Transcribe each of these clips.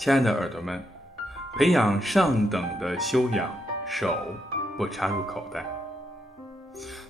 亲爱的耳朵们，培养上等的修养，手不插入口袋。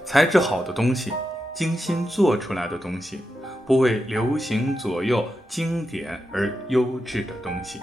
材质好的东西，精心做出来的东西，不为流行左右，经典而优质的东西，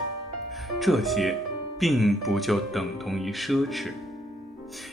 这些并不就等同于奢侈，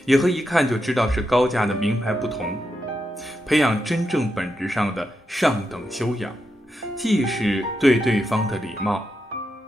也和一看就知道是高价的名牌不同。培养真正本质上的上等修养，既是对对方的礼貌。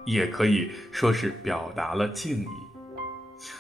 也可以说是表达了敬意，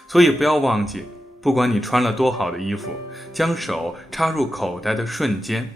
所以不要忘记，不管你穿了多好的衣服，将手插入口袋的瞬间，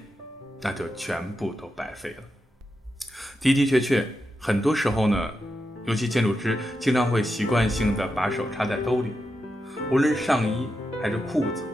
那就全部都白费了。的的确确，很多时候呢，尤其建筑师经常会习惯性的把手插在兜里，无论上衣还是裤子。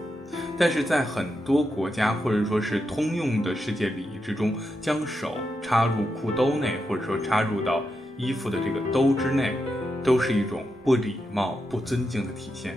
但是在很多国家或者说是通用的世界礼仪之中，将手插入裤兜内，或者说插入到。衣服的这个兜之内，都是一种不礼貌、不尊敬的体现。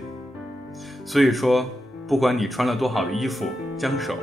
所以说，不管你穿了多好的衣服，将手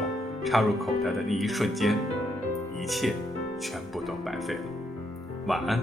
插入口袋的那一瞬间，一切全部都白费了。晚安，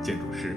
建筑师。